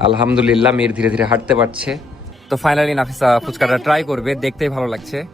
আলহামদুলিল্লাহ মেয়ের ধীরে ধীরে হাঁটতে পারছে। তো ফাইনালি নাফিসা ফুচকাটা ট্রাই করবে দেখতেই ভালো লাগছে।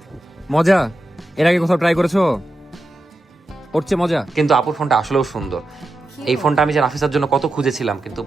মজা? এর আগে কোথাও ট্রাই করেছ? করছে মজা? কিন্তু আপুর ফোনটা আসলেও সুন্দর। এই ফোনটা আমি যে নাফিসার জন্য কত খুঁজেছিলাম কিন্তু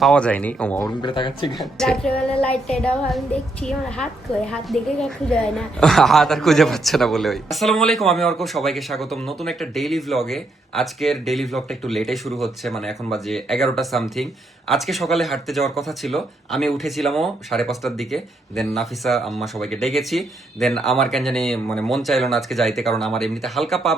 পাওয়া যায়নি। ও অরুণ করে তাকাচ্ছি কেন? রাত্রেবেলা লাইট এটাও আমি দেখছি আমার হাত কই? হাত দেখে কেউ খুঁজে হয় না? হাত আর খুঁজে পাচ্ছে না বলে ওই। আসসালামু আলাইকুম আমি অর্ক সবাইকে স্বাগতম। নতুন একটা ডেইলি ভ্লগে আজকের ডেইলি ভ্লগটা একটু লেটে শুরু হচ্ছে মানে এখন বাজে এগারোটা সামথিং আজকে সকালে হাঁটতে যাওয়ার কথা ছিল। আমি উঠেছিলামও সাড়ে পাঁচটার দিকে। দেন নাফিসা, আম্মা সবাইকে ডেকেছি। দেন আমার কেন জানি মানে মন চাইলো না আজকে যাইতে, কারণ আমার এমনিতে হালকা পা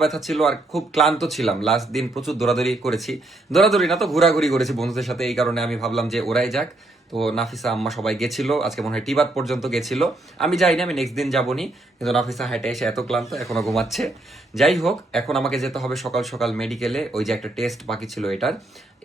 ব্যথা ছিল আর খুব ক্লান্ত ছিলাম। লাস্ট দিন প্রচুর দৌড়াদৌড়ি করেছি। দৌড়াদৌড়ি না তো ঘোরাঘুরি করেছি বন্ধুদের সাথে, এই কারণে আমি ভাবলাম যে ওরাই যাক। তো নাফিসা আম্মা সবাই গেছিল। আজকে মনে হয় টিবাত পর্যন্ত গেছিল। আমি যাইনি, আমি নেক্সট দিন যাবনি। কিন্তু নাফিসা হেঁটে এসে এত ক্লান্ত, এখনও ঘুমাচ্ছে। যাই হোক, এখন আমাকে যেতে হবে সকাল সকাল মেডিকেলে ওই যে একটা টেস্ট বাকি ছিল এটার।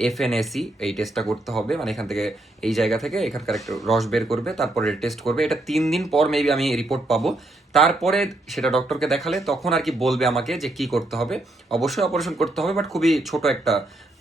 এফএনএসি এই টেস্টটা করতে হবে। মানে এখান থেকে এই জায়গা থেকে এখানকার একটু রস বের করবে, তারপরে টেস্ট করবে। এটা তিন দিন পর মেবি আমি রিপোর্ট পাবো। তারপরে সেটা ডক্টরকে দেখালে, তখন আর কি বলবে আমাকে যে কি করতে হবে। অবশ্যই অপারেশন করতে হবে বাট খুবই ছোট একটা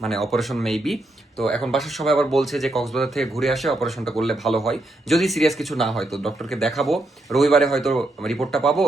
মানে অপারেশন মেবি তো এখন বাসার সবাই আবার বলছে যে কক্সবাজার থেকে ঘুরে আসে অপারেশনটা করলে ভালো হয়। যদি সিরিয়াস কিছু না হয় তো ডক্টরকে দেখাবো। রবিবারে হয়তো রিপোর্টটা পাবো।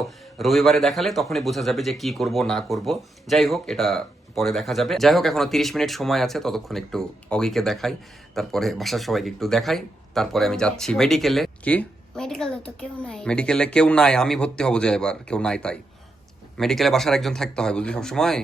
রবিবারে দেখালে তখনই বোঝা যাবে যে কি করব না করব। যাই হোক এটা পরে দেখা যাবে। যাই হোক এখনও তিরিশ মিনিট সময় আছে ততক্ষণ একটু অগিকে দেখাই। তারপরে বাসার সবাইকে একটু দেখাই। তারপরে আমি যাচ্ছি মেডিকেলে। কি? মেডিকেলে তো কেউ নাই। মেডিকেলে কেউ নাই আমি ভর্তি হব যে এবার কেউ নাই তাই। মেডিকেলে বাসার একজন থাকতে হয় বুঝলি সবসময়?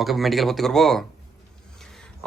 ওকে মেডিকেল ভর্তি করব?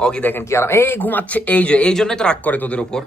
অগি দেখেন কি আরাম এই ঘুমাচ্ছে এই যে এই জন্যই তো রাগ করে তোদের উপর।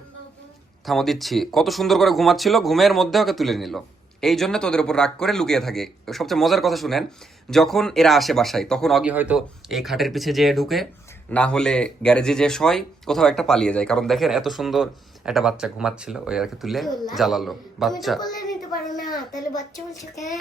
থামো দিচ্ছি। কত সুন্দর করে ঘুমাচ্ছিল ঘুমের মধ্যে ওকে তুলে নিল। এই জন্য তোদের উপর রাগ করে লুকিয়ে থাকে। সবচেয়ে মজার কথা শুনেন যখন এরা আসে বাসায় তখন অগি হয়তো এই খাটের পিছে যেয়ে ঢুকে না হলে গ্যারেজে যে শয় কোথাও একটা পালিয়ে যায়। কারণ দেখেন এত সুন্দর একটা বাচ্চা ঘুমাচ্ছিল ওই আর তুলে জ্বালালো। বাচ্চা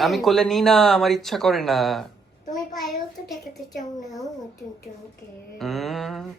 আমি কোলে নিই না আমার ইচ্ছা করে না।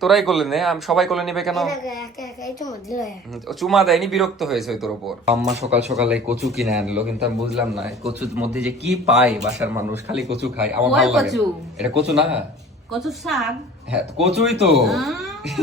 তোরাই কোলে নে আমি সবাই কোলে নেবে কেন? একা একা একাই তো মধ্যে লয়। হুম, ও চুমা দেয়নি বিরক্ত হয়েছে তোর উপর। আম্মা সকাল সকালে কচু কিনে আনলো কিন্তু আমি বুঝলাম না কচুর মধ্যে যে কি পায় বাসার মানুষ খালি কচু খায় আমার ভালো লাগে এটা কচু না? কচু শাক? হ্যাঁ কচুই তো।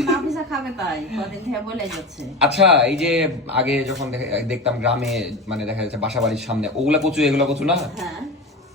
নাফিসা খাবে তাই কদিন থেকে বলে যাচ্ছে। আচ্ছা এই যে আগে যখন দেখতাম গ্রামে মানে দেখা যাচ্ছে বাসা বাড়ির সামনে ওগুলা কচু এগুলা কচু না? হ্যাঁ।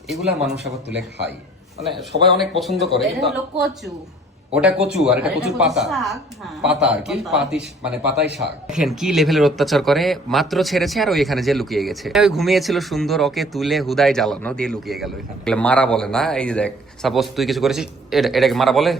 এগুলা মানুষ আবার তুলে খায়। মানে সবাই অনেক পছন্দ করে কিন্তু কচু। ওটা কচু আর এটা কচুর পাতা। হ্যাঁ, পাতা আর কি পাতা। পাতি মানে পাতাই শাক। দেখেন কি লেভেলের অত্যাচার করে মাত্র ছেড়েছে আর ওই এখানে যে লুকিয়ে গেছে। ওই ঘুমিয়েছিল সুন্দর ওকে তুলে হুদায় জ্বালানো দিয়ে লুকিয়ে গেল এখানে বলে মারা বলে না এই যে দেখ সাপোজ তুই কিছু করেছিস এটা- এটাকে মারা বলে?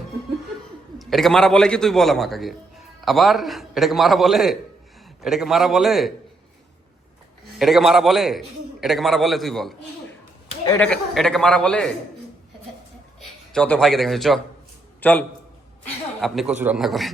এটাকে মারা বলে কি তুই বল আমাকে আগে? আবার এটাকে মারা বলে? এটাকে মারা বলে? এটাকে মারা বলে? এটাকে মারা বলে তুই বল? এটাকে এটাকে মারা বলে? চ তোর ভাইকে দেখা চ চল। আপনি কচু রান্না করেন।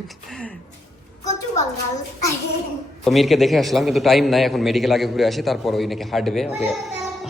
তো মীরকে দেখে আসলাম কিন্তু টাইম নাই এখন মেডিকেল আগে ঘুরে আসি তারপর ওই নাকি হাঁটবে ওকে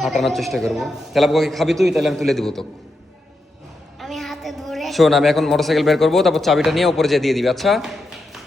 হাঁটানোর চেষ্টা করব। তাহলে ওকে খাবি তুই তাহলে আমি তুলে দিব তো শোন আমি এখন মোটরসাইকেল বের করব তারপর চাবিটা নিয়ে উপরে যেয়ে দিয়ে দিবি আচ্ছা?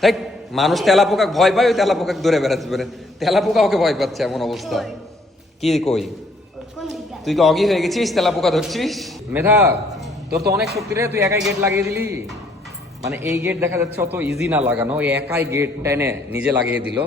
তাই মানুষ তেলা পোকা ভয় পায় ওই তেলা পোকা ধরে বেড়াতে পারে তেলা পোকা ওকে ভয় পাচ্ছে এমন অবস্থা। কি কই? তুই কি অগি হয়ে গেছিস তেলা পোকা ধরছিস? মেধা তোর তো অনেক শক্তি রে, তুই একাই গেট লাগিয়ে দিলি। মানে এই গেট দেখা যাচ্ছে অত ইজি না লাগানো একাই গেট টেনে নিজে লাগিয়ে দিল।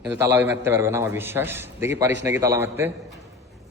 কিন্তু তালা ওই মারতে পারবে না, আমার বিশ্বাস। দেখি পারিস নাকি তালা মারতে?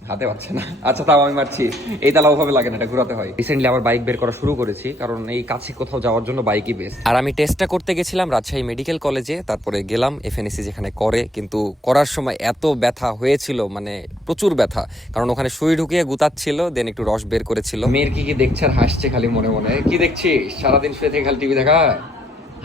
হাতে পাচ্ছে না। আচ্ছা তাও আমি মারছি। এই তালা ওভাবে লাগে না, এটা ঘুরাতে হয়। রিসেন্টলি আবার বাইক বের করা শুরু করেছি, কারণ এই কাছে কোথাও যাওয়ার জন্য বাইকই বেশ আর আমি টেস্টটা করতে গেছিলাম রাজশাহী মেডিকেল কলেজে তারপরে গেলাম এফএনএসি যেখানে করে, কিন্তু করার সময় এত ব্যথা হয়েছিল মানে প্রচুর ব্যথা। কারণ ওখানে সুই ঢুকিয়ে গুতাচ্ছিল দেন একটু রস বের করেছিল। মেয়ের কি কি দেখছে আর হাসছে খালি মনে মনে? কি দেখছিস? সারাদিন শুয়ে থেকে খালি টিভি দেখা?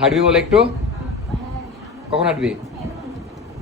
হাঁটবি বলে একটু? কখন হাঁটবি?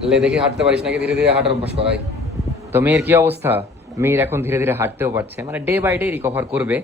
লে, দেখি হাঁটতে পারিস নাকি? ধীরে ধীরে হাঁটার অভ্যাস করাই। তো মেয়ের কি অবস্থা? মেয়ের এখন ধীরে ধীরে হাঁটতেও পারছে। মানে ডে বাই ডে রিকভার করবে।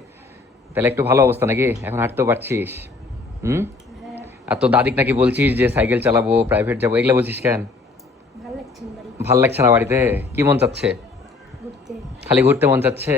তাহলে একটু ভালো অবস্থা নাকি? এখন হাঁটতেও পারছিস? হুম? আর তো দাদিক নাকি বলছিস যে সাইকেল চালাবো প্রাইভেট যাব এগুলো বলছিস কেন? ভালো লাগছে না বাড়িতে। কি মন চাচ্ছে? খালি ঘুরতে মন চাচ্ছে?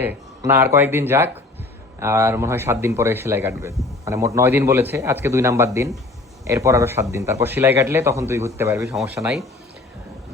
না আর কয়েকদিন যাক আর মনে হয় সাত দিন পরে সেলাই কাটবে। মানে মোট নয় দিন বলেছে আজকে দুই নাম্বার দিন এরপর আরও সাত দিন। তারপর সেলাই কাটলে তখন তুই ঘুরতে পারবি সমস্যা নাই।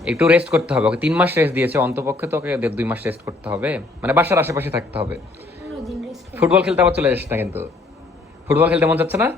একটু রেস্ট করতে হবে। ওকে তিন মাস রেস্ট দিয়েছে অন্তপক্ষে তোকে দেড় দুই মাস রেস্ট করতে হবে। মানে বাসার আশেপাশে থাকতে হবে। ফুটবল খেলতে আবার চলে যাস না কিন্তু। ফুটবল খেলতে মন যাচ্ছে না?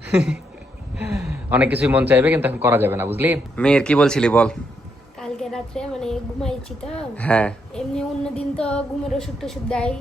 অনেক কিছুই মন চাইবে কিন্তু এখন করা যাবে না বুঝলি? মেয়ের কি বলছিলি বল? কালকে রাত্রে মানে ঘুমাইছি তো। হ্যাঁ। এমনি অন্য দিন তো ঘুমের ওষুধ টষুধ দেয়।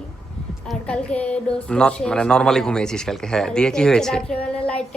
আর কালকে ডোজ মানে নর্মালি ঘুমিয়েছিস কালকে হ্যাঁ দিয়ে কি হয়েছে? রাত্রেবেলা লাইট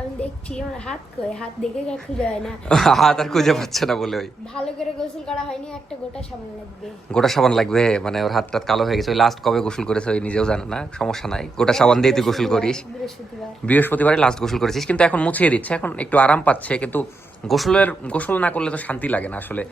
আমি দেখছি আমার হাত কই? হাত দেখে খুঁজে হয় না। হাত আর খুঁজে পাচ্ছে না বলে ওই। ভালো করে গোসল করা হয়নি একটা গোটা সাবান লাগবে। গোটা সাবান লাগবে মানে ওর হাত টাত কালো হয়ে গেছে ওই লাস্ট কবে গোসল করেছে ওই নিজেও জানে না সমস্যা নাই। গোটা সাবান দিয়ে তুই গোসল করিস। বৃহস্পতিবার। বৃহস্পতিবারে লাস্ট গোসল করেছিস কিন্তু এখন মুছিয়ে দিচ্ছে এখন একটু আরাম পাচ্ছে কিন্তু গোসলের গোসল না করলে তো শান্তি লাগে না আসলে।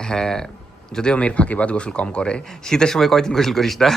হ্যাঁ যদিও মেয়ের ফাঁকিবাদ গোসল কম করে। শীতের সময় কয়দিন গোসল করিস না?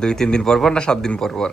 দুই, তিন দিন পর দুই তিন দিন পর পর না, সাত দিন পর পর?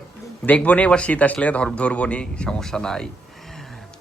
দেখব নি, এবার শীত আসলে ধর, ধরবো নি, সমস্যা নাই।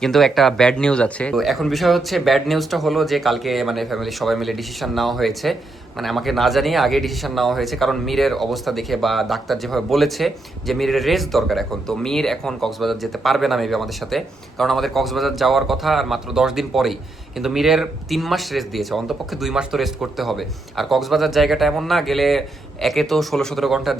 কিন্তু একটা ব্যাড নিউজ আছে। তো এখন বিষয় হচ্ছে ব্যাড নিউজটা হলো যে কালকে মানে ফ্যামিলি সবাই মিলে ডিসিশন নেওয়া হয়েছে। মানে আমাকে না জানিয়ে আগে ডিসিশন নেওয়া হয়েছে, কারণ মীরের অবস্থা দেখে বা ডাক্তার যেভাবে বলেছে যে মীরের রেস্ট দরকার এখন। তো মীর এখন কক্সবাজার যেতে পারবে না মেবি আমাদের সাথে, কারণ আমাদের কক্সবাজার যাওয়ার কথা আর মাত্র দশ দিন পরেই। কিন্তু মীরের তিন মাস রেস্ট দিয়েছে, অন্তপক্ষে দুই মাস তো রেস্ট করতে হবে। আর কক্সবাজার জায়গাটা এমন না, গেলে একে তো ষোলো সতেরো ঘণ্টার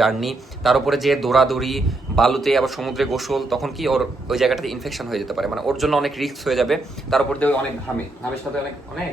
জার্নি। তার উপরে যে দৌড়াদৌড়ি, বালুতে আবার সমুদ্রে গোসল, তখন কি ওর ওই জায়গাটাতে ইনফেকশন হয়ে যেতে পারে? মানে ওর জন্য অনেক রিস্ক হয়ে যাবে। তার উপর দিয়ে অনেক ঘামে। ঘামের সাথে অনেক অনেক,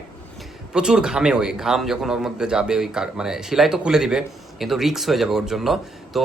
প্রচুর ঘামে ওই। ঘাম যখন ওর মধ্যে যাবে ওই মানে সেলাই তো খুলে দিবে, কিন্তু রিক্স হয়ে যাবে ওর জন্য। তো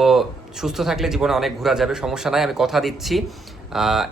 সুস্থ থাকলে জীবনে অনেক ঘোরা যাবে, সমস্যা নাই। আমি কথা দিচ্ছি।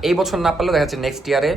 এই বছর না পারলেও দেখা যাচ্ছে নেক্সট ইয়ারে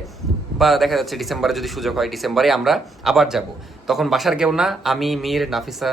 বা দেখা যাচ্ছে ডিসেম্বরে যদি সুযোগ হয় ডিসেম্বরে আমরা আবার যাব। তখন বাসার কেউ না, আমি, মীর, নাফিসা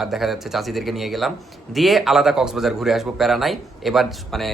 আর দেখা যাচ্ছে চাষিদেরকে নিয়ে গেলাম। দিয়ে আলাদা কক্সবাজার ঘুরে আসব প্যারা নাই এবার মানে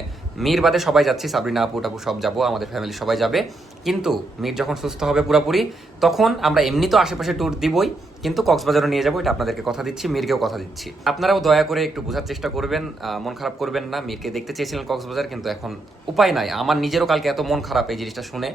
মীর বাদে সবাই যাচ্ছি, সাবরিনা, আপু, টাপু সব যাব, আমাদের ফ্যামিলি সবাই যাবে। কিন্তু মীর যখন সুস্থ হবে পুরোপুরি, তখন আমরা এমনি তো আশেপাশে ট্যুর দিবই, কিন্তু কক্সবাজারও নিয়ে যাব, এটা আপনাদেরকে কথা দিচ্ছি, মীরকেও কথা দিচ্ছি। আপনারাও দয়া করে একটু বোঝার চেষ্টা করবেন মন খারাপ করবেন না, মীরকে দেখতে চেয়েছিলেন কক্সবাজার, কিন্তু এখন উপায় নাই। আমার নিজেরও কালকে এত মন খারাপ এই জিনিসটা শুনে।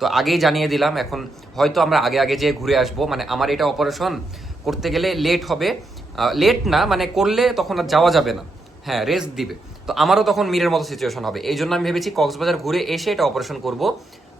তো আগেই জানিয়ে দিলাম, এখন হয়তো আমরা আগে আগে যেয়ে ঘুরে আসব। মানে আমার এটা অপারেশন করতে গেলে লেট হবে। লেট না মানে করলে তখন আর যাওয়া যাবে না। হ্যাঁ রেস্ট দিবে। তো আমারও তখন মিরের মতো সিচুয়েশন হবে। এই জন্য আমি ভেবেছি কক্সবাজার ঘুরে এসে এটা অপারেশন করব।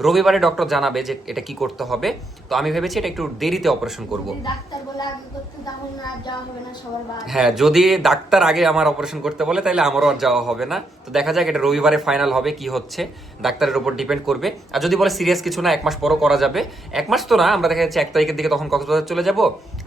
রবিবারে ডক্টর জানাবে যে এটা কি করতে হবে। তো আমি ভেবেছি এটা একটু দেরিতে অপারেশন করব। যদি ডাক্তার বলে আগে করতে তখন আর যাওয়া হবে না সবার বাদ হ্যাঁ যদি ডাক্তার আগে আমার অপারেশন করতে বলে তাহলে আমারও আর যাওয়া হবে না। তো দেখা যাক এটা রবিবারে ফাইনাল হবে কি হচ্ছে। ডাক্তারের উপর ডিপেন্ড করবে। আর যদি বলে সিরিয়াস কিছু না এক মাস পরও করা যাবে। এক মাস তো না আমরা দেখা যাচ্ছে এক তারিখের দিকে তখন কক্সবাজার চলে যাব।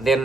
দেন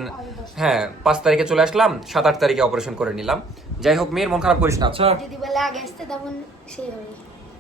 হ্যাঁ পাঁচ তারিখে চলে আসলাম সাত আট তারিখে অপারেশন করে নিলাম। যাই হোক মেয়ের মন খারাপ করিস না আচ্ছা। যদি বলে আগে আসতে তখন সেই হবে।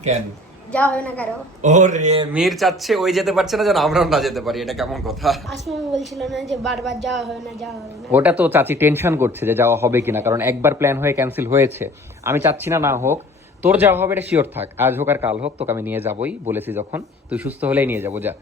কেন? যাওয়া হবে না কারও। ওরে মীর চাচ্ছে ওই যেতে পারছে না যেন আমরাও না যেতে পারি এটা কেমন কথা? আসমামি বলছিল না যে বারবার যাওয়া হবে না যাওয়া হবে না। ওটা তো চাচি টেনশন করছে যে যাওয়া হবে কিনা কারণ একবার প্ল্যান হয়ে ক্যান্সেল হয়েছে। আমি চাচ্ছি না না হোক। তোর যাওয়া হবে এটা শিওর থাক। আজ হোক আর কাল হোক তোকে আমি নিয়ে যাবোই বলেছি যখন। তুই সুস্থ হলেই নিয়ে যাব যা।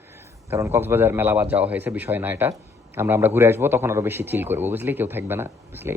কারণ কক্সবাজার মেলাবাদ যাওয়া হয়েছে বিষয় না এটা। আমরা আমরা ঘুরে আসব তখন আরও বেশি চিল করব বুঝলি? কেউ থাকবে না বুঝলি?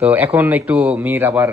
তো এখন একটু মীর আবার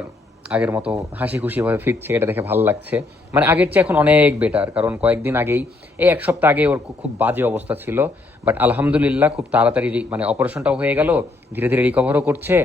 আগের মতো হাসি খুশি ভাবে ফিরছে, এটা দেখে ভালো লাগছে। মানে আগের চেয়ে এখন অনেক বেটার কারণ কয়েকদিন আগেই, এই এক সপ্তাহ আগে ওর খুব বাজে অবস্থা ছিল বাট আলহামদুলিল্লাহ খুব তাড়াতাড়ি মানে অপারেশনটাও হয়ে গেল, ধীরে ধীরে রিকভারও করছে,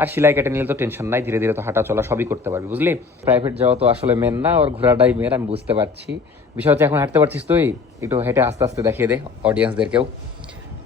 আর সেলাই কেটে নিলে তো টেনশন নাই, ধীরে ধীরে তো হাঁটা চলা সবই করতে পারবি, বুঝলি? প্রাইভেট যাওয়া তো আসলে মেন না, ওর ঘোরাটাই মেন আমি বুঝতে পারছি। বিষয় হচ্ছে এখন হাঁটতে পারছিস তুই? একটু হেঁটে আস্তে আস্তে দেখিয়ে দে অডিয়েন্সদেরকেও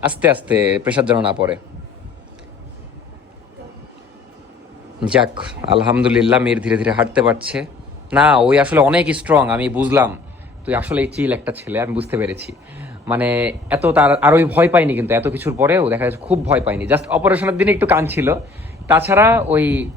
আস্তে আস্তে প্রেশার যেন না পড়ে। যাক, আলহামদুলিল্লাহ মেয়ের ধীরে ধীরে হাঁটতে পারছে। না, ওই আসলে অনেক স্ট্রং আমি বুঝলাম। তুই আসলে চিল একটা ছেলে, আমি বুঝতে পেরেছি। মানে এত তার, আর ওই ভয় পাইনি কিন্তু, এত কিছুর পরেও দেখা যাচ্ছে খুব ভয় পাইনি। জাস্ট অপারেশনের দিনে একটু কান ছিল। তাছাড়া ওই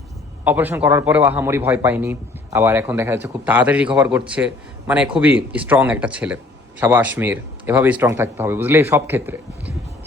অপারেশন করার পরেও আহামরি ভয় পাইনি। আবার এখন দেখা যাচ্ছে খুব তাড়াতাড়ি রিকভার করছে। মানে খুবই স্ট্রং একটা ছেলে। সাবাস মেয়ের এভাবেই স্ট্রং থাকতে হবে, বুঝলি? সব ক্ষেত্রে।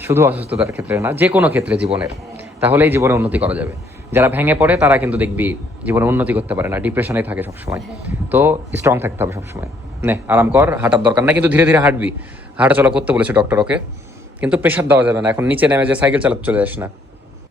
শুধু অসুস্থতার ক্ষেত্রে না যে কোনো ক্ষেত্রে জীবনের। তাহলেই জীবনে উন্নতি করা যাবে। যারা ভেঙে পড়ে, তারা কিন্তু দেখবি জীবনে উন্নতি করতে পারে না ডিপ্রেশনে থাকে সবসময়। তো স্ট্রং থাকতে হবে সবসময়। নে, আরাম কর, হাঁটার দরকার নাই, কিন্তু ধীরে ধীরে হাঁটবি। হাঁটা চলা করতে বলেছে ডক্টর ওকে, কিন্তু প্রেশার দেওয়া যাবে না। এখন নিচে নেমে যে সাইকেল চালাতে চলে যাস না।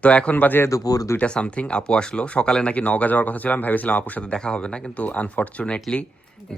তো এখন বাজে দুপুর দুইটা সামথিং আপু আসলো। সকালে নাকি নওগাঁ যাওয়ার কথা ছিল আমি ভেবেছিলাম আপুর সাথে দেখা হবে না, কিন্তু আনফর্চুনেটলি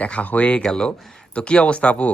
দেখা হয়ে গেল। তো কি অবস্থা আপু?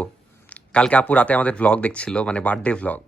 কালকে আপু রাতে আমাদের ভ্লগ দেখছিল মানে বার্থডে ভ্লগ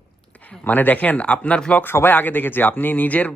মানে দেখেন, আপনার ভ্লগ সবাই আগে দেখেছে, আপনি নিজের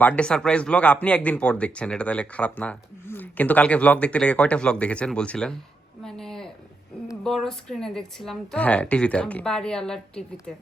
বার্থডে সারপ্রাইজ ব্লগ আপনি একদিন পর দেখছেন এটা তাহলে খারাপ না। কিন্তু কালকে ব্লগ দেখতে লেগে কয়টা ব্লগ দেখেছেন বলছিলেন? মানে বড় স্ক্রিনে দেখছিলাম তো হ্যাঁ, টিভিতে আর কি। বাড়ি বাড়িওয়ালার টিভিতে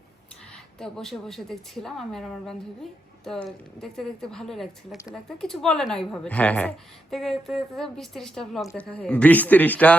তো বসে বসে দেখছিলাম আমি আর আমার বান্ধবী। তো দেখতে দেখতে ভালো লাগছে লাগতে লাগতে কিছু বলে না ওইভাবে ঠিক হ্যাঁ, আছে? হ্যাঁ। দেখতে দেখতে বিশ তিরিশটা ব্লগ দেখা হয়ে বিশ। তিরিশটা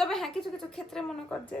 তবে হ্যাঁ কিছু কিছু ক্ষেত্রে মনে কর যে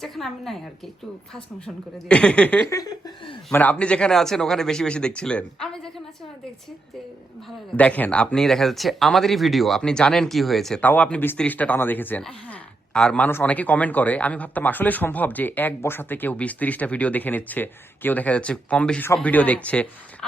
যেখানে আমি নাই আর কি একটু ফাস্ট মোশন করে দিই মানে আপনি যেখানে আছেন ওখানে বেশি বেশি দেখছিলেন আমি যেখানে আছি আমি দেখছি যে ভালো লাগে দেখেন আপনি দেখা যাচ্ছে আমাদেরই ভিডিও আপনি জানেন কি হয়েছে তাও আপনি বিশ তিরিশটা টানা দেখেছেন হ্যাঁ আর মানুষ অনেকে কমেন্ট করে আমি ভাবতাম আসলে সম্ভব যে এক বসাতে কেউ বিশ তিরিশটা ভিডিও দেখে নিচ্ছে কেউ দেখা যাচ্ছে কম বেশি সব ভিডিও হ্যাঁ। দেখছে।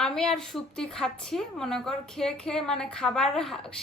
আমি আর সুপ্তি খাচ্ছি মনে কর খেয়ে খেয়ে মানে খাবার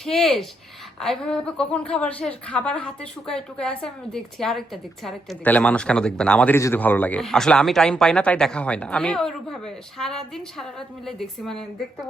শেষ। এইভাবে কখন খাবার শেষ? খাবার হাতে শুকায় টুকায় আছে আমি দেখছি আরেকটা দেখছি আরেকটা দেখছি। তাহলে মানুষ কেন দেখবে না? আমাদেরই যদি ভালো লাগে। আসলে আমি টাইম পাই না তাই দেখা হয় না। আমি আমি ওইরূপ ভাবে সারাদিন সারা রাত মিলে দেখছি মানে দেখতে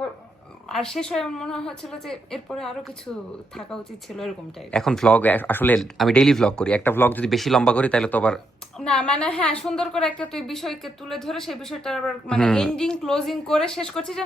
আর শেষ হয়ে মনে হচ্ছিল যে এরপরে আরও কিছু থাকা উচিত ছিল এরকম টাইপ এখন ভ্লগ আসলে আমি ডেইলি ভ্লগ করি। একটা ভ্লগ যদি বেশি লম্বা করি তাহলে তো আবার না মানে হ্যাঁ সুন্দর করে একটা তুই বিষয়কে তুলে ধরে সেই বিষয়টার আবার মানে এন্ডিং ক্লোজিং করে শেষ করছি যে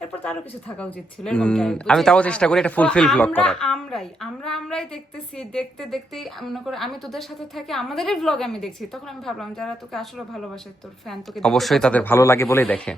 এরপর তো আরও কিছু থাকা উচিত ছিল এরকম type, আমি তাও চেষ্টা করি একটা ফুলফিল আমরা- করার। আমরাই আমরা আমরাই দেখতেছি দেখতে দেখতেই মনে করে আমি তোদের সাথে থাকি আমাদেরই ব্লগ আমি দেখছি। তখন আমি ভাবলাম যারা তোকে আসলে ভালোবাসে তোর ফ্যান তোকে অবশ্যই তাদের ভালো লাগে বলেই দেখে।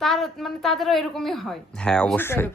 তার মানে তাদেরও এরকমই হয়। হ্যাঁ অবশ্যই।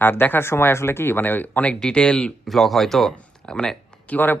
আর দেখার সময় আসলে কি মানে অনেক ডিটেল ভ্লগ হয় তো মানে কি করে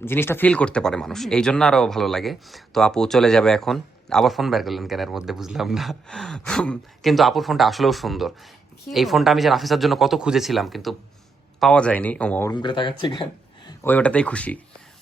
জিনিসটা ফিল করতে পারে মানুষ। এই জন্য আরও ভালো লাগে। তো আপু চলে যাবে এখন। আবার ফোন বের করলেন কেন? এর মধ্যে বুঝলাম না। কিন্তু আপুর ফোনটা আসলেও সুন্দর। এই ফোনটা আমি যে নাফিসার জন্য কত খুঁজেছিলাম কিন্তু পাওয়া যায়নি। ও ওরকম করে তাকাচ্ছে কেন? ওই ওটাতেই খুশি।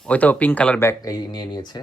ওই তো পিঙ্ক কালার ব্যাগ এই নিয়ে নিয়েছে।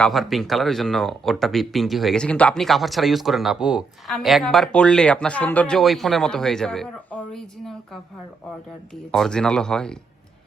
কাভার পিঙ্ক কালার ওই জন্য ওরটা পিঙ্কি হয়ে গেছে। কিন্তু আপনি কাভার ছাড়া ইউজ করেন না আপু। একবার পড়লে আপনার সৌন্দর্য ওই ফোনের মতো হয়ে যাবে। দিয়েছি। অরিজিনালও হয়।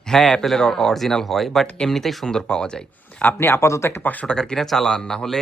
হ্যাঁ অ্যাপেলের অরিজিনাল হয় বাট এমনিতেই সুন্দর পাওয়া যায়। আপনি আপাতত একটা পাঁচশো টাকার কিনে চালান না হলে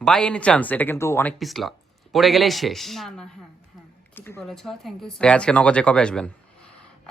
বাই এনি চান্স এটা কিন্তু অনেক পিছলা। পড়ে গেলেই শেষ। না না হ্যাঁ হ্যাঁ ঠিকই বলেছ। থ্যাংক ইউ তো আজকে নগদে কবে আসবেন?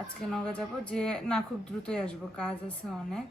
আজকে নগা যাব যে না খুব দ্রুতই আসব কাজ আছে অনেক।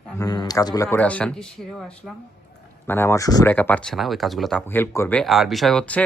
কাজগুলো করে আসেন। সেরেও আসলাম। মানে আমার শ্বশুর একা পারছে না ওই কাজগুলো তো আপু হেল্প করবে। আর বিষয় হচ্ছে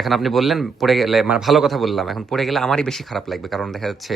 এখন আপনি বললেন পড়ে গেলে মানে ভালো কথা বললাম এখন পড়ে গেলে আমারই বেশি খারাপ লাগবে কারণ দেখা যাচ্ছে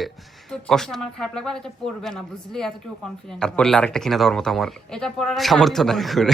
আছে, আমার খারাপ লাগবে আর এটা পড়বে না বুঝলি? এতটুকু কনফিডেন্ট আর পড়লে আরেকটা কিনে দেওয়ার মতো আমার এটা পড়ার আগে সামর্থ্য নাই করে।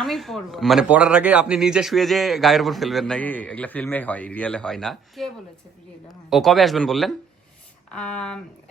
আমি পড়ব। মানে পড়ার আগে আপনি নিজে শুয়ে যে গায়ের উপর ফেলবেন নাকি এগুলা ফিল্মে হয় রিয়েলে হয় না। কে বলেছে রিয়েল হ্যাঁ ও কবে আসবেন বললেন?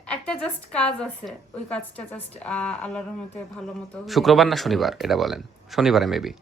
একটা জাস্ট কাজ আছে। ওই কাজটা জাস্ট আল্লাহর রহমতে ভালো মতো শুক্রবার না শনিবার? এটা বলেন। শনিবারে মেবি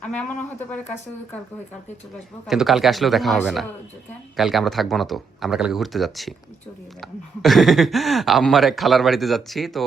আমি এমনও হতে পারে যদি কালকে হয় কালকে চলে আসব। কিন্তু কালকে আসলেও দেখা হবে না। কালকে আমরা থাকব না তো। আমরা কালকে ঘুরতে যাচ্ছি। আমার এক খালার বাড়িতে যাচ্ছি তো।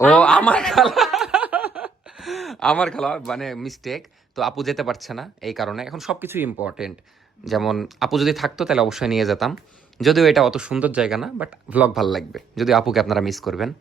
ও আমার খালা। আমার খালা মানে মিস্টেক তো আপু যেতে পারছে না এই কারণে। এখন সবকিছু ইম্পর্টেন্ট যেমন আপু যদি থাকতো তাহলে অবশ্যই নিয়ে যেতাম। যদিও এটা অত সুন্দর জায়গা না বাট ভ্লগ ভালো লাগবে। যদি আপুকে আপনারা মিস করবেন।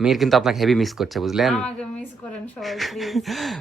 মীর কিন্তু আপনাকে হেভি মিস করছে বুঝলেন?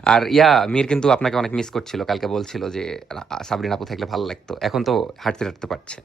আর ইয়া মীর কিন্তু আপনাকে অনেক মিস করছিল। কালকে বলছিল যে সাবরিন আপু থাকলে ভালো লাগতো। এখন তো হাঁটতে হাঁটতে পারছে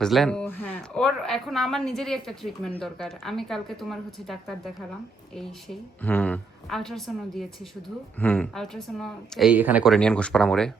বুঝলেন? হ্যাঁ। ওর এখন আমার নিজেরই একটা ট্রিটমেন্ট দরকার। আমি কালকে তোমার হচ্ছে ডাক্তার দেখালাম এই সেই। হুম। আল্ট্রাসাউন্ড দিয়েছি শুধু। হুম। আল্ট্রাসাউন্ড এই এখানে করে নিয়েন ঘোষপাড়া মোড়ে।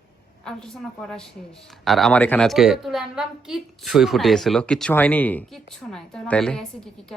আল্ট্রাসাউন্ড করা শেষ। আর আমার এখানে আজকে তুলে আনলাম কিচ্ছু সুই কিচ্ছু হয়নি। কিচ্ছু নাই। তাহলে অ্যাসিডিটিটা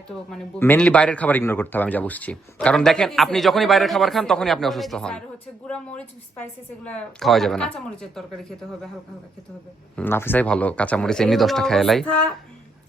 এত মানে মেনলি বাইরের খাবার ইগনোর করতে হবে আমি যা বুঝছি। কারণ দেখেন আপনি যখনই বাইরের খাবার খান তখনই আপনি অসুস্থ হন। আর হচ্ছে গুঁড়া মরিচ স্পাইসেস এগুলা খাওয়া যাবে না। কাঁচা মরিচের তরকারি খেতে হবে হালকা হালকা খেতে হবে। নাফিসাই ভালো কাঁচামরিচ এমনি এই হলো দশটা খেয়ে লাই।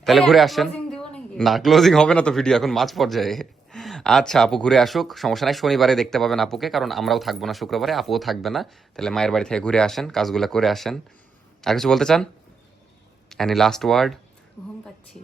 তাহলে ঘুরে আসেন। না ক্লোজিং হবে না তো ভিডিও এখন মাঝ পর্যায়ে। আচ্ছা আপু ঘুরে আসুক। সমস্যা নাই শনিবারে দেখতে পাবেন আপুকে কারণ আমরাও থাকব না শুক্রবারে আপুও থাকবে না। তাহলে মায়ের বাড়ি থেকে ঘুরে আসেন কাজগুলো করে আসেন। আর কিছু বলতে চান? এনি লাস্ট ওয়ার্ড ঘুম পাচ্ছি।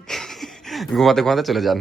ঘুমাতে ঘুমাতে চলে যান।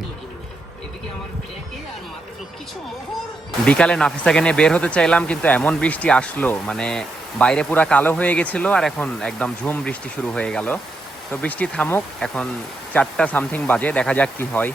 বিকালে নাফিসাকে নিয়ে বের হতে চাইলাম কিন্তু এমন বৃষ্টি আসলো মানে বাইরে পুরা কালো হয়ে গেছিল আর এখন একদম ঝুম বৃষ্টি শুরু হয়ে গেল। তো বৃষ্টি থামুক এখন চারটা সামথিং বাজে দেখা যাক কি হয়।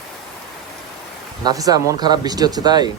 নাফিসা, মন খারাপ, বৃষ্টি হচ্ছে তাই?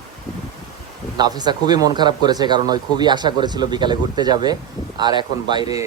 নাফিসা খুবই মন খারাপ করেছে, কারণ ওই খুবই আশা করেছিল বিকালে ঘুরতে যাবে, আর এখন বাইরে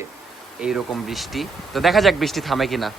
এই রকম বৃষ্টি। তো দেখা যাক বৃষ্টি থামে কিনা।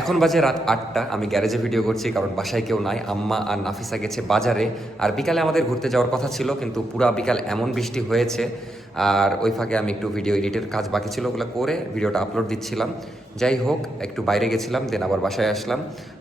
এখন বাজে রাত আটটা, আমি গ্যারেজে ভিডিও করছি, কারণ বাসায় কেউ নাই, আম্মা আর নাফিসা গেছে বাজারে, আর বিকালে আমাদের ঘুরতে যাওয়ার কথা ছিল, কিন্তু পুরা বিকাল এমন বৃষ্টি হয়েছে আর ওই ফাঁকে আমি একটু ভিডিও এডিটের কাজ বাকি ছিল ওগুলো করে ভিডিওটা আপলোড দিচ্ছিলাম। যাই হোক একটু বাইরে গেছিলাম দেন আবার বাসায় আসলাম।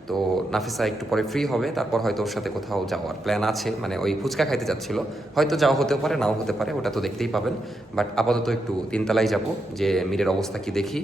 তো নাফিসা একটু পরে ফ্রি হবে তারপর হয়তো ওর সাথে কোথাও যাওয়ার প্ল্যান আছে। মানে ওই ফুচকা খাইতে যাচ্ছিল। হয়তো যাওয়া হতে পারে নাও হতে পারে ওটা তো দেখতেই পাবেন। বাট আপাতত একটু তিনতলায় যাব যে মীরের অবস্থা কি দেখি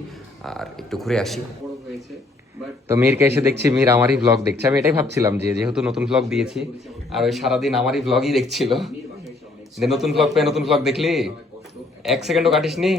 আর একটু ঘুরে আসি। তো মীরকে এসে দেখছি মীর আমারই ব্লগ দেখছে। আমি এটাই ভাবছিলাম যে যেহেতু নতুন ব্লগ দিয়েছি আর ওই সারাদিন আমারই ব্লগই দেখছিল। যে নতুন ব্লগ পেয়ে নতুন ব্লগ দেখলি? এক সেকেন্ডও কাটিস নি?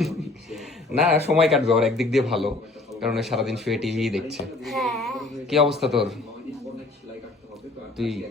না সময় কাটবে ওর একদিক দিয়ে ভালো কারণ সারাদিন শুয়ে টিভি দেখছে। কি অবস্থা তোর? তুই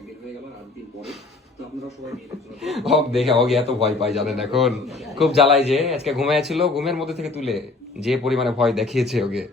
হক দেখে হক এত ভয় পাই জানেন এখন। খুব জ্বালাই যে আজকে ঘুমাইছিল ঘুমের মধ্যে থেকে তুলে যে পরিমাণে ভয় দেখিয়েছে ওকে।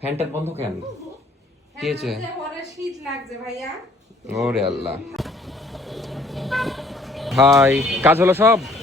ফ্যানটা বন্ধ কেন? কি হয়েছে? শীত লাগছে ভাইয়া। ওরে আল্লাহ। হাই কাজ হলো সব?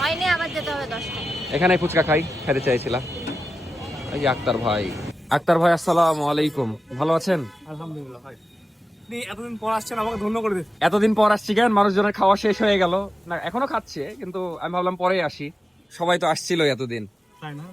হয়নি আবার যেতে হবে দশটা এখানে ফুচকা খাই খেতে চাইছিলাম। এই আক্তার ভাই। আক্তার ভাই আসসালামু আলাইকুম। ভালো আছেন? আলহামদুলিল্লাহ ভাই। এতদিন পর আসছেন আমাকে ধন্য করে দিচ্ছেন এতদিন পর আসছি কেন? মানুষজনের খাওয়া শেষ হয়ে গেল। না এখনও খাচ্ছে কিন্তু আমি ভাবলাম পরেই আসি। সবাই তো আসছিল এতদিন।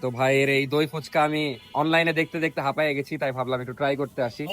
তো ভাইয়ের এই দই ফুচকা আমি অনলাইনে দেখতে দেখতে হাঁপায়ে গেছি তাই ভাবলাম একটু ট্রাই করতে আসি।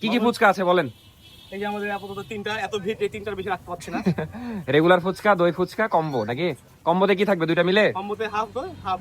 কি কি ফুচকা আছে বলেন? এই যে আমাদের আপাতত তিনটা এত ভিড় এই তিনটার বেশি রাখতে পারছি না। রেগুলার ফুচকা দই ফুচকা কম্বো নাকি? কম্বোতে কি থাকবে দুইটা মিলে? কম্বোতে হাফ দই হাফ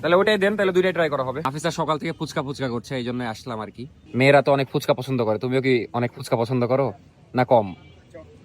তাহলে ওটাই দেন তাহলে দুইটাই ট্রাই করা হবে। হাফিজা সকাল থেকে ফুচকা ফুচকা করছে এই জন্য আসলাম আর কি। মেয়েরা তো অনেক ফুচকা পছন্দ করে তুমিও কি অনেক ফুচকা পছন্দ করো? না কম?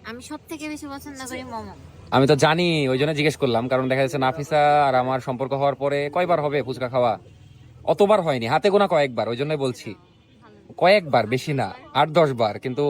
আমি সব থেকে বেশি পছন্দ করি মোমো। আমি তো জানি ওই জন্য জিজ্ঞেস করলাম কারণ দেখা যাচ্ছে নাফিসা আর আমার সম্পর্ক হওয়ার পরে কয়বার হবে ফুচকা খাওয়া? অতবার হয়নি হাতে গোনা কয়েকবার ওই জন্যই বলছি। কয়েকবার বেশি না আট দশ বার কিন্তু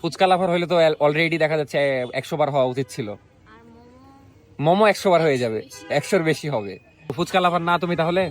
ফুচকা লাভার হইলে তো অলরেডি দেখা যাচ্ছে একশো বার হওয়া উচিত ছিল। মোমো একশো বার হয়ে যাবে। একশোর বেশি হবে। ফুচকা লাভার না তুমি তাহলে?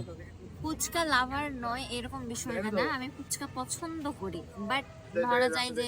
ফুচকা লাভার নয় এরকম বিষয়টা না আমি ফুচকা পছন্দ করি বাট ধরা যায় যে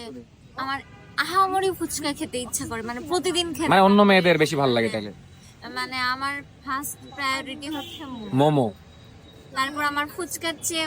আমার আহামরি ফুচকা খেতে ইচ্ছা করে মানে প্রতিদিন খেতে মানে অন্য মেয়েদের বেশি ভালো লাগে তাহলে? মানে আমার ফার্স্ট প্রায়োরিটি হচ্ছে মোমো। তারপর আমার ফুচকার চেয়ে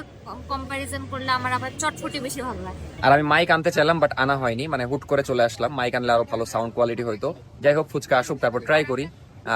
কম্পারিজন করলে আমার আবার চটপটি বেশি ভালো লাগে। আর আমি মাইক আনতে চাইলাম বাট আনা হয়নি। মানে হুট করে চলে আসলাম। মাইক আনলে আরও ভালো সাউন্ড কোয়ালিটি হইতো। যাই হোক ফুচকা আসুক তারপর ট্রাই করি।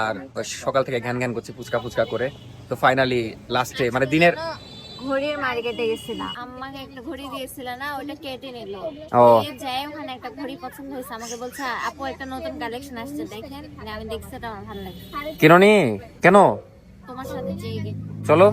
আর সকাল থেকে ঘ্যান ঘ্যান করছি ফুচকা ফুচকা করে। তো ফাইনালি লাস্টে মানে দিনের ঘড়ির একটা ঘড়ি দিয়েছিল না ওটা কেটে নিল। ও। যাই ওখানে একটা ঘড়ি পছন্দ হয়েছে আমাকে বলছে আপু একটা নতুন কালেকশন আসছে দেখেন। আমি দেখছি এটা আমার ভালো লাগে। কেন? তোমার সাথে যেই চলো।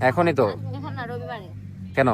এখনই তো। এখন না রবিবারে। কেন?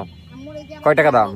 কয় টাকা দাম?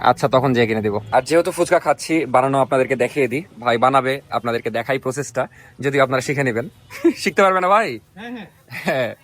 আচ্ছা তখন যেয়ে কিনে দিব। আর যেহেতু ফুচকা খাচ্ছি বানানো আপনাদেরকে দেখিয়ে দিই। ভাই বানাবে আপনাদেরকে দেখাই প্রসেসটা যদি আপনারা শিখে নেবেন। শিখতে পারবে না ভাই? হ্যাঁ হ্যাঁ। হ্যাঁ।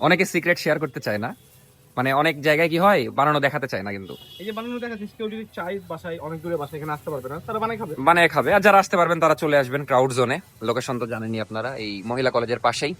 অনেকে সিক্রেট শেয়ার করতে চায় না। মানে অনেক জায়গায় কি হয় বানানো দেখাতে চায় না কিন্তু। এই যে বানানো দেখা কেউ যদি চাই বাসায় অনেক দূরে বাসায় এখানে আসতে পারবে না। তারা বানাই খাবে। বানিয়ে খাবে। আর যারা আসতে পারবেন তারা চলে আসবেন ক্রাউড জোনে লোকেশন তো জানেনই আপনারা এই মহিলা কলেজের পাশেই।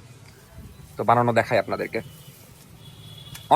তো বানানো দেখায় আপনাদেরকে।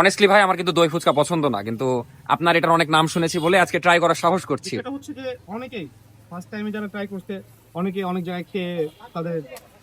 অনেস্টলি ভাই আমার কিন্তু দই ফুচকা পছন্দ না কিন্তু আপনার এটার অনেক নাম শুনেছি বলে আজকে ট্রাই করার সাহস করছি। সেটা হচ্ছে যে অনেকেই ফার্স্ট টাইমে যারা ট্রাই করতে অনেকে অনেক জায়গায় খেয়ে তাদের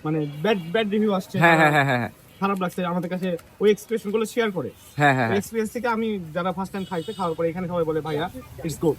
মানে ব্যাড ব্যাড রিভিউ আসছে। হ্যাঁ হ্যাঁ হ্যাঁ হ্যাঁ খারাপ লাগছে আমাদের কাছে ওই এক্সপ্রেশনগুলো শেয়ার করে। হ্যাঁ হ্যাঁ হ্যাঁ। এক্সপিরিয়েন্স থেকে আমি যারা ফার্স্ট টাইম খাইতে খাওয়ার পরে এখানে সবাই বলে ভাইয়া ইটস গুড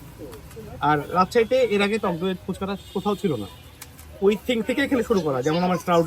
আর রাজশাহীতে এর আগে টক দইয়ের ফুচকাটা কোথাও ছিল না। ওই থিং থেকে এখানে শুরু করা যেমন আমার স্ট্রাউড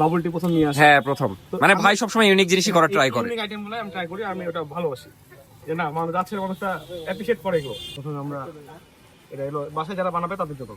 বাবল টি প্রথম নিয়ে আসে। হ্যাঁ প্রথম। মানে ভাই সবসময় ইউনিক জিনিসই করার ট্রাই করে। ইউনিক আইটেম আমি ট্রাই করি আমি ওটা ভালোবাসি যে না মানুষ রাজশাহীর মানুষটা অ্যাপ্রিশিয়েট করে এগুলো। প্রথমে আমরা এটা এলো বাসায় যারা বানাবে তাদের জন্য।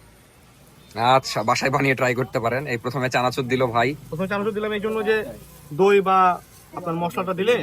আচ্ছা বাসায় বানিয়ে ট্রাই করতে পারেন। এই প্রথমে চানাচুর দিল ভাই। প্রথমে চানাচুর দিলাম এই জন্য যে দই বা আপনার মশলাটা দিলে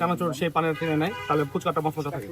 চানাচুর সেই পানের টেনে নেয় তাহলে ফুচকাটা মশলাটা থাকে।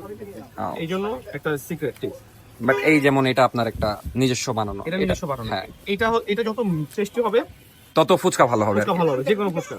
এই জন্য একটা সিক্রেট টিপস বাট এই যেমন এটা আপনার একটা নিজস্ব বানানো এটা নিজস্ব বানানো। হ্যাঁ। এটা এটা যত টেস্টি হবে তত ফুচকা ভালো হবে ফুচকা ভালো হবে যে কোনো ফুচকা।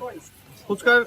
ফুচকার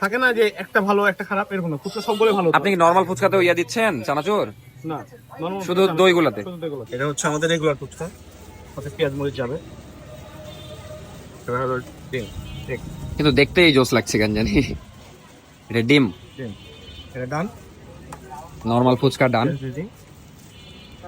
থাকে না যে একটা ভালো একটা খারাপ এরকম না। ফুচকা সবগুলো ভালো আপনি কি নর্মাল ফুচকাতে ইয়া দিচ্ছেন চানাচুর? না শুধু? শুধু দইগুলোতে। এটা হচ্ছে আমাদের রেগুলার ফুচকা। পেঁয়াজ মরিচ যাবে। এবার হলো ডিম। কিন্তু দেখতেই জোস লাগছে কেন জানি। এটা ডিম। ডিম। এটা ডান। নর্মাল ফুচকা ডান।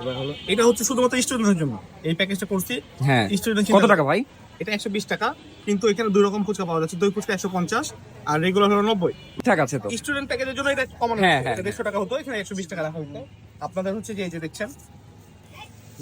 এবার এটা হচ্ছে শুধুমাত্র স্টুডেন্টের জন্য। এই প্যাকেজটা করছি হ্যাঁ। স্টুডেন্ট কত টাকা ভাই? এটা একশো বিশ টাকা কিন্তু এখানে দুই রকম ফুচকা পাওয়া যাচ্ছে। দই ফুচকা একশো পঞ্চাশ আর রেগুলার হলো নব্বই। ঠিক আছে তো। স্টুডেন্ট প্যাকেজের জন্য এটা কমন হ্যাঁ, হ্যাঁ, দেড়শো টাকা হতো এখানে একশো বিশ টাকা রাখা হতো। আপনাদের হচ্ছে যে এই যে দেখছেন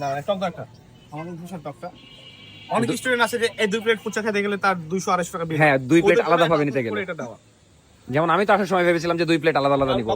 না টকটা আমাদের ভীষণ টকটা। অনেক স্টুডেন্ট আছে যে এই দুই প্লেট ফুচকা খেতে গেলে তার দুইশো আড়াইশো টাকা হ্যাঁ, দুই জন্য আলাদাভাবে এটা নিতে গেলে। যেমন আমি তো আসার সময় ভেবেছিলাম যে দুই প্লেট আলাদা আলাদা নিব।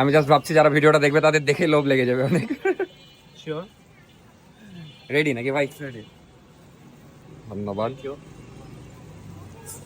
আমি জাস্ট ভাবছি যারা ভিডিওটা দেখবে তাদের দেখে লোভ লেগে যাবে অনেক। Sure. রেডি নাকি ভাই? Ready. ধন্যবাদ।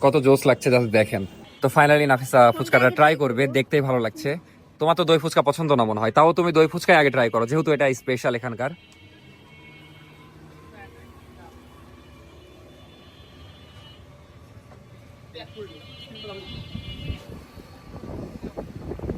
কত জোস লাগছে জাস্ট দেখেন। তো ফাইনালি নাফিসা ফুচকাটা ট্রাই করবে দেখতেই ভালো লাগছে। তোমার তো দই ফুচকা পছন্দ না মনে হয় তাও তুমি দই ফুচকাই আগে ট্রাই করো যেহেতু এটা স্পেশাল এখানকার।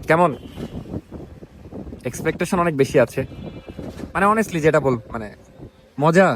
কেমন? এক্সপেকটেশন অনেক বেশি আছে। মানে অনেস্টলি যেটা বল মানে মজা?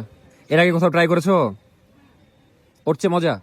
এর আগে কোথাও ট্রাই করেছ? ওর চেয়ে মজা?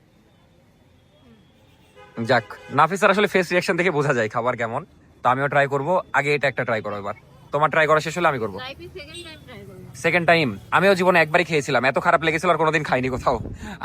যাক নাফিসার আসলে ফেস রিয়াকশন দেখে বোঝা যায় খাবার কেমন। তো আমিও ট্রাই করব আগে এটা একটা ট্রাই করো এবার। তোমার ট্রাই করা শেষ হলে আমি করব। লাইফে সেকেন্ড টাইম ট্রাই করব সেকেন্ড টাইম আমিও জীবনে একবারই খেয়েছিলাম। এত খারাপ লেগেছিল আর কোনোদিন খাইনি কোথাও।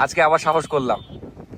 আজকে আবার সাহস করলাম।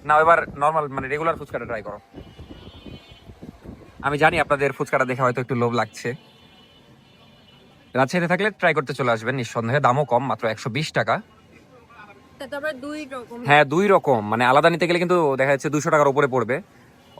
না এবার নর্মাল মানে রেগুলার ফুচকাটা ট্রাই করো। আমি জানি আপনাদের ফুচকাটা দেখে হয়তো একটু লোভ লাগছে। রাজশাহীতে থাকলে ট্রাই করতে চলে আসবেন নিঃসন্দেহে। দামও কম মাত্র একশো বিশ টাকা। হ্যাঁ দুই রকম। মানে আলাদা নিতে গেলে কিন্তু দেখা যাচ্ছে দুশো টাকার উপরে পড়বে।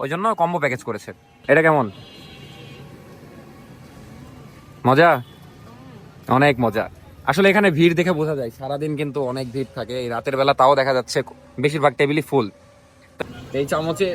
ওই জন্য কম্বো প্যাকেজ করেছে। এটা কেমন? মজা? অনেক মজা। আসলে এখানে ভিড় দেখে বোঝা যায় সারাদিন কিন্তু অনেক ভিড় থাকে। এই রাতের বেলা তাও দেখা যাচ্ছে বেশিরভাগ টেবিলই ফুল এই চামচে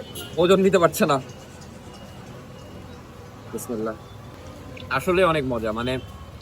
ওজন দিতে পারছে না। বিসমিল্লাহ। আসলে অনেক মজা। মানে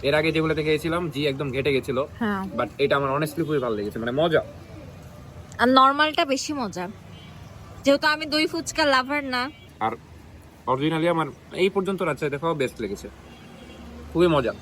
এর আগে যেগুলোতে খেয়েছিলাম জি একদম ঘেটে গেছিল হ্যাঁ। বাট এটা আমার অনেস্টলি খুবই ভালো লেগেছে মানে মজা। আর নর্মালটা বেশি মজা। যেহেতু আমি দই ফুচকা লাভার না। আর অরিজিনালি আমার এই পর্যন্ত রাজশাহী দেখাও বেস্ট লেগেছে। খুবই মজা।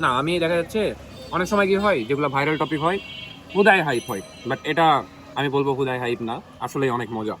না আমি দেখা যাচ্ছে অনেক সময় কি হয় যেগুলো ভাইরাল টপিক হয় হুদায় হাইপ হয় বাট এটা আমি বলব হুদায় হাইপ না আসলেই অনেক মজা।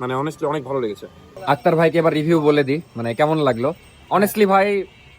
মানে অনেস্টলি অনেক ভালো লেগেছে। আক্তার ভাইকে এবার রিভিউ বলে দিই মানে কেমন লাগল? অনেস্টলি ভাই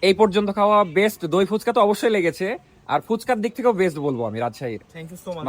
এই পর্যন্ত খাওয়া বেস্ট দই ফুচকা তো অবশ্যই লেগেছে। আর ফুচকার দিক থেকেও বেস্ট বলব আমি রাজশাহীর।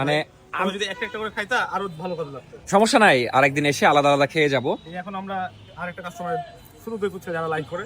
মানে আমি যদি একটা একটা করে খাইতা আরও ভালো কথা লাগতো। সমস্যা নাই আরেকদিন এসে আলাদা আলাদা খেয়ে যাব। এখন আমরা আরেকটা কাস্টমার শুধু দই ফুচকা যারা লাইক করে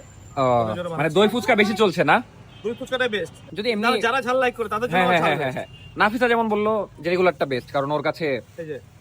মানে দই ফুচকা বেশি চলছে না? দই ফুচকাটাই বেস্ট যদি এমনি যারা ঝাল লাইক করে তাদের জন্য হ্যাঁ হ্যাঁ হ্যাঁ নাফিসা যেমন বলল যে রেগুলারটা বেস্ট কারণ ওর কাছে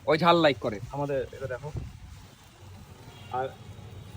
ওই ঝাল লাইক করে। আমাদের এটা দেখো। আর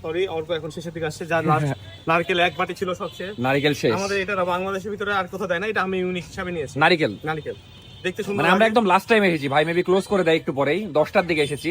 সরি এখন শেষের দিকে আসছে যা লাস্ট নারকেল এক বাটি ছিল সবচেয়ে। নারিকেল শেষ। আমাদের এটা বাংলাদেশের ভিতরে আর কোথাও দেয় না এটা আমি ইউনিক হিসাবে নিয়েছি। নারিকেল? নারকেল। দেখতে সুন্দর মানে আমরা একদম লাস্ট টাইম এসেছি ভাই মেবি ক্লোজ করে দেয় একটু পরেই। দশটার দিকে এসেছি।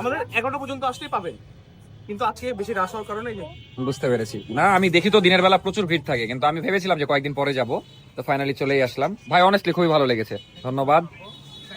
আমাদের এগারোটা পর্যন্ত আসলেই পাবেন। কিন্তু আজকে বেশি রাশ হওয়ার কারণে বুঝতে পেরেছি। না আমি দেখি তো দিনের বেলা প্রচুর ভিড় থাকে কিন্তু আমি ভেবেছিলাম যে কয়েকদিন পরে যাব তো ফাইনালি চলেই আসলাম। ভাই অনেস্টলি খুবই ভালো লেগেছে। ধন্যবাদ।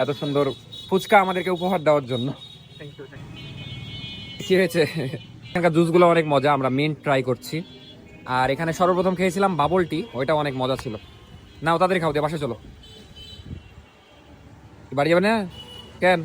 এত সুন্দর ফুচকা আমাদেরকে উপহার দেওয়ার জন্য। কি হয়েছে? এখানকার জুসগুলো অনেক মজা, আমরা মিন্ট ট্রাই করছি। আর এখানে সর্বপ্রথম খেয়েছিলাম বাবল টি ওইটা অনেক মজা ছিল। নাও তাদের খাও, দিয়ে বাসে চলো। বাড়ি যাবে না? কেন?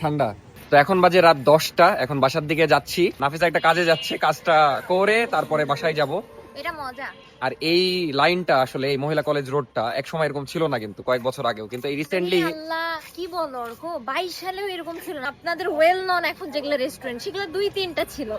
ঠান্ডা। তো এখন বাজে রাত দশটা, এখন বাসার দিকে যাচ্ছি। নাফিসা একটা কাজে যাচ্ছে, কাজটা করে তারপরে বাসায় যাব। এটা মজা। আর এই লাইনটা আসলে এই মহিলা কলেজ রোডটা এক সময় এরকম ছিল না কিন্তু কয়েক বছর আগেও। কিন্তু এই রিসেন্টলি আল্লাহ কি বলো অর্ক বাইশ সালেও এরকম ছিল না। আপনাদের ওয়েল নন এখন যেগুলো রেস্টুরেন্ট সেগুলো দুই তিনটা ছিল।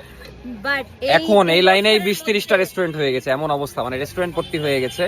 বাট এখন এই লাইনেই বিশ তিরিশটা রেস্টুরেন্ট হয়ে গেছে এমন অবস্থা। মানে রেস্টুরেন্ট ভর্তি হয়ে গেছে।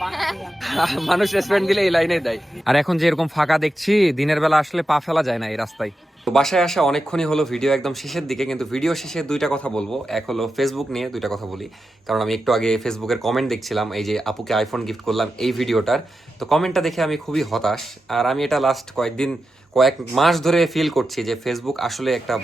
মানুষ রেস্টুরেন্ট দিলে এই লাইনে দেয়। আর এখন যে এরকম ফাঁকা দেখছি দিনের বেলা আসলে পা ফেলা যায় না এই রাস্তায়। তো বাসায় আসা অনেকক্ষণই হলো ভিডিও একদম শেষের দিকে, কিন্তু ভিডিও শেষে দুইটা কথা বলব। এক হলো ফেসবুক নিয়ে দুইটা কথা বলি। কারণ আমি একটু আগে ফেসবুকের কমেন্ট দেখছিলাম, এই যে আপুকে আইফোন গিফট করলাম এই ভিডিওটার তো কমেন্টটা দেখে আমি খুবই হতাশ। আর আমি এটা লাস্ট কয়েকদিন, কয়েক মাস ধরে ফিল করছি যে ফেসবুক আসলে একটা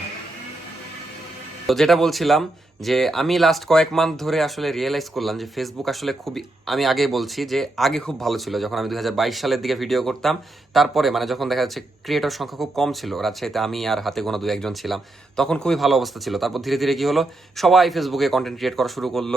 তো যেটা বলছিলাম যে আমি লাস্ট কয়েক মান্থ ধরে আসলে রিয়েলাইজ করলাম যে ফেসবুক আসলে খুবই, আমি আগে বলছি যে আগে খুব ভালো ছিল, যখন আমি দু হাজার বাইশ সালের দিকে ভিডিও করতাম। তারপরে মানে যখন দেখা যাচ্ছে ক্রিয়েটর সংখ্যা খুব কম ছিল, রাজশাহীতে আমি আর হাতে গোনা দু একজন ছিলাম, তখন খুবই ভালো অবস্থা ছিল। তারপর ধীরে ধীরে কী হলো? সবাই ফেসবুকে কন্টেন্ট ক্রিয়েট করা শুরু করল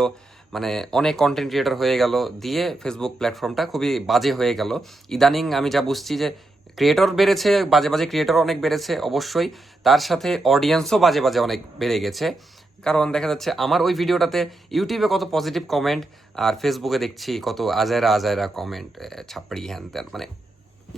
মানে অনেক কন্টেন্ট ক্রিয়েটর হয়ে গেল, দিয়ে ফেসবুক প্ল্যাটফর্মটা খুবই বাজে হয়ে গেল। ইদানিং আমি যা বুঝছি যে ক্রিয়েটর বেড়েছে, বাজে বাজে ক্রিয়েটর অনেক বেড়েছে, অবশ্যই। তার সাথে অডিয়েন্সও বাজে বাজে অনেক বেড়ে গেছে। কারণ দেখা যাচ্ছে আমার ওই ভিডিওটাতে ইউটিউবে কত পজিটিভ কমেন্ট আর ফেসবুকে দেখছি কত আজায়রা আজায়রা কমেন্ট ছাপড়ি, হ্যান ত্যান। মানে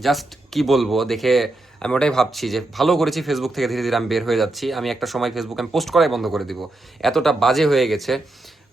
জাস্ট কি বলব, দেখে আমি ওটাই ভাবছি যে ভালো করেছি ফেসবুক থেকে ধীরে ধীরে আমি বের হয়ে যাচ্ছি। আমি একটা সময় ফেসবুক আমি পোস্ট করাই বন্ধ করে দিব। এতটা বাজে হয়ে গেছে।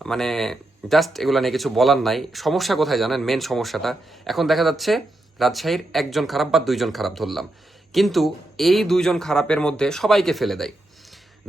মানে জাস্ট এগুলো নিয়ে কিছু বলার নাই। সমস্যা কোথায় জানেন? মেন সমস্যাটা। এখন দেখা যাচ্ছে রাজশাহীর একজন খারাপ বা দুইজন খারাপ ধরলাম। কিন্তু এই দুইজন খারাপের মধ্যে সবাইকে ফেলে দেয়।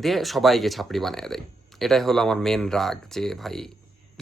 দিয়ে সবাইকে ছাপড়ি বানিয়ে দেয়। এটাই হলো আমার মেন রাগ যে ভাই,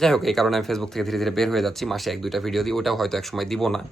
যাই হোক, এই কারণে আমি ফেসবুক থেকে ধীরে ধীরে বের হয়ে যাচ্ছি। মাসে এক, দুইটা ভিডিও দিই, ওটাও হয়তো এক সময় দিব না।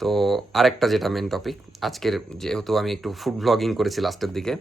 তো আরেকটা যেটা মেন টপিক আজকের যেহেতু আমি একটু ফুড ব্লগিং করেছি লাস্টের দিকে,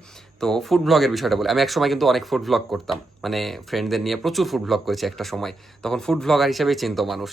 তো ফুড ব্লগের বিষয়টা বলি। আমি এক সময় কিন্তু অনেক ফুড ব্লগ করতাম মানে ফ্রেন্ডদের নিয়ে প্রচুর ফুড ব্লগ করেছি একটা সময়। তখন ফুড ব্লগার হিসেবেই চিনত মানুষ।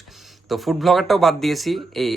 তো ফুড ব্লগারটাও বাদ দিয়েছি, এই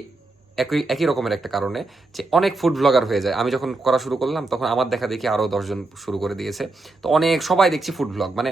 একই একই রকমের একটা কারণে যে অনেক ফুড ব্লগার হয়ে যায়। আমি যখন করা শুরু করলাম, তখন আমার দেখা দেখি আরও দশজন শুরু করে দিয়েছে। তো অনেক, সবাই দেখছি ফুড ব্লগ মানে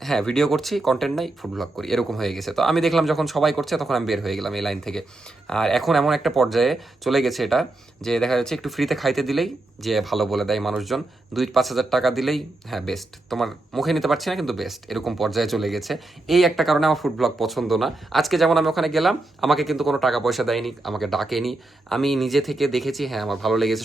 হ্যাঁ ভিডিও করছি কন্টেন্ট নাই ফুড ব্লগ করি। এরকম হয়ে গেছে। তো আমি দেখলাম যখন সবাই করছে, তখন আমি বের হয়ে গেলাম এই লাইন থেকে। আর এখন এমন একটা পর্যায়ে চলে গেছে এটা, যে দেখা যাচ্ছে একটু ফ্রিতে খাইতে দিলেই যে ভালো বলে দেয় মানুষজন, দুই পাঁচ হাজার টাকা দিলেই হ্যাঁ বেস্ট তোমার মুখে নিতে পারছি না, কিন্তু বেস্ট এরকম পর্যায়ে চলে গেছে। এই একটা কারণে আমার ফুড ব্লগ পছন্দ না। আজকে যেমন আমি ওখানে গেলাম, আমাকে কিন্তু কোনো টাকা পয়সা দেয়নি, আমাকে ডাকেনি। আমি নিজে থেকে দেখেছি হ্যাঁ আমার ভালো লেগেছে,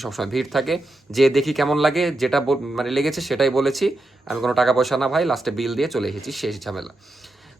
সবসময় ভিড় থাকে। যে দেখি কেমন লাগে, যেটা মানে লেগেছে সেটাই বলেছি। আমি কোনো টাকা পয়সা না ভাই লাস্টে বিল দিয়ে চলে এসেছি, শেষ ঝামেলা।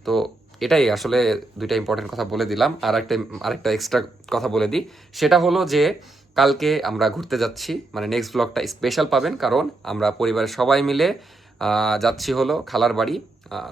তো এটাই আসলে দুইটা ইম্পর্টেন্ট কথা বলে দিলাম। আর একটা আরেকটা এক্সট্রা কথা বলে দিই। সেটা হলো যে কালকে আমরা ঘুরতে যাচ্ছি। মানে নেক্সট ব্লগটা স্পেশাল পাবেন, কারণ আমরা পরিবারের সবাই মিলে যাচ্ছি হলো খালার বাড়ি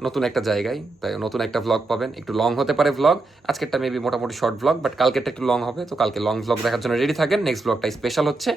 নতুন একটা জায়গায়। তাই নতুন একটা ভ্লগ পাবেন। একটু লং হতে পারে ভ্লগ আজকেরটা মেবি মোটামুটি শর্ট ভ্লগ বাট কালকেরটা একটু লং হবে। তো কালকে লং ভ্লগ দেখার জন্য রেডি থাকেন। নেক্সট ভ্লগটা স্পেশাল হচ্ছে।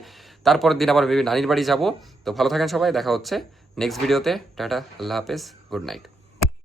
তারপরের দিন আবার মেবি নানির বাড়ি যাব। তো ভালো থাকেন সবাই, দেখা হচ্ছে নেক্সট ভিডিওতে টাটা, আল্লাহ হাফেজ গুড নাইট